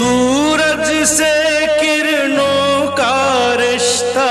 सूरज से किरणों का रिश्ता,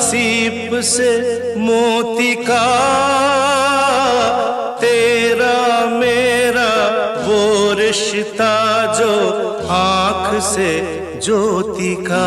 सीप से मोती का तेरा मेरा वो रिश्ता जो आँख से ज्योति का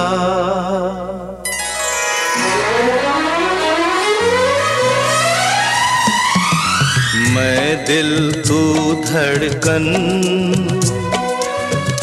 मैं दिल तू धड़कन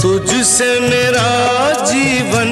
तुझसे मेरा जीवन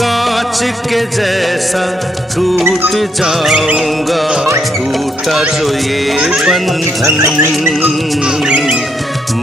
कांच के जैसा टूट जाऊँगा, टूटा जो ये बंधन।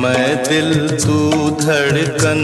मैं दिल तू धड़कन,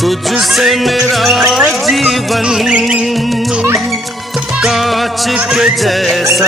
तुझसे मेरा जीवन कांच के जैसा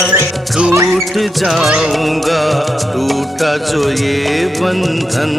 टूट जाऊँगा टूटा जो ये बंधन।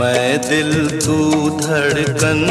मैं दिल तू धड़कन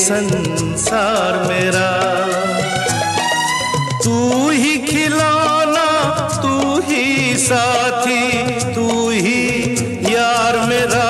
संसार मेरा। तू ही खिलाना, तू ही साथी, तू ही यार मेरा।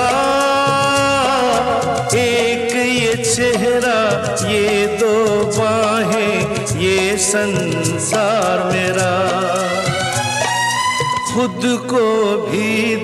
एक ये चेहरा, ये दो बाहें, ये संसार मेरा। खुद को भी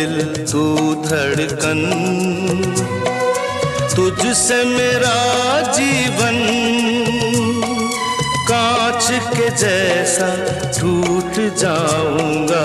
दिल तू धड़कन। तुझसे मेरा जीवन कांच के जैसा टूट जाऊँगा,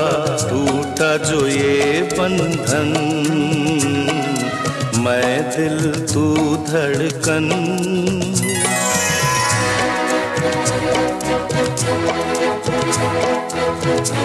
टूटा जो ये बंधन। मैं दिल तू धड़कन। तेरे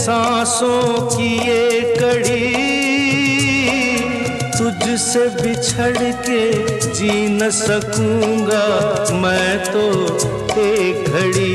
सांसों की ये कड़ी तुझसे बिछड़ के जी न सकूँगा मैं तो एक घड़ी।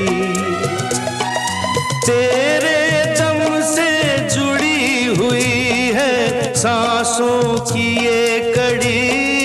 तेरे दम से जुड़ी हुई है सांसों की ये कड़ी।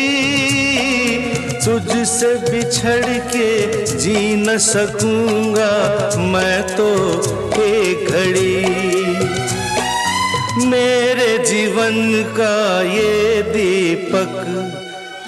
तुझसे बिछड़ के जी न सकूँगा, मैं तो एक घड़ी। मेरे जीवन का ये दीपक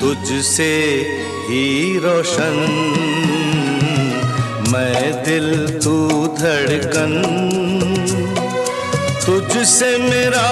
तुझसे ही रोशन। मैं दिल तू धड़कन। तुझसे मेरा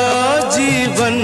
जीवन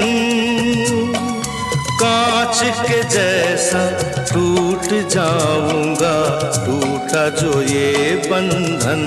कांच के जैसा टूट जाऊँगा टूटा जो ये बंधन।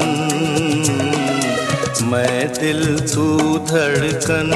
मैं दिल तू धड़कन